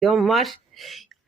televizyon var.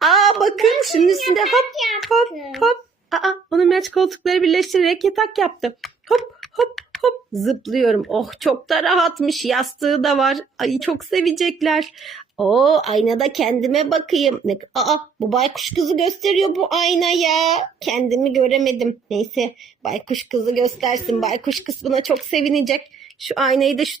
Aa bakın şunun üstünde hop hop hop. Aa onu maç koltukları birleştirerek yatak yaptım. Hop hop hop zıplıyorum. Oh çok da rahatmış. Yastığı da var. Ay çok sevecekler. Oo aynada kendime bakayım. Aa bu baykuş kızı gösteriyor bu aynaya. Kendimi göremedim. Neyse baykuş kızı göstersin. Baykuş kısmına çok sevinecek. Şu aynayı da şu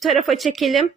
tarafa çekelim.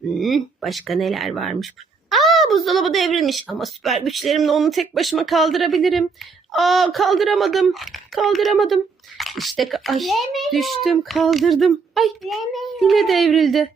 Hmm, başka neler varmış? Aa buzdolabı devrilmiş ama süper güçlerimle onu tek başıma kaldırabilirim. Aa kaldıramadım. Kaldıramadım. İşte ay düştüm kaldırdım. Ay yine devrildi.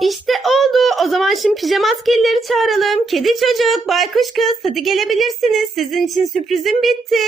İşte oldu. O zaman şimdi pijama askerleri çağıralım. Kedi çocuk, baykuş kız hadi gelebilirsiniz. Sizin için sürprizim bitti.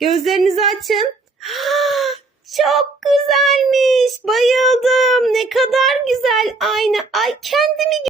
Gözlerinizi açın. Çok güzelmiş. Bayıldım. Ne kadar güzel. Ayna. Ay kendimi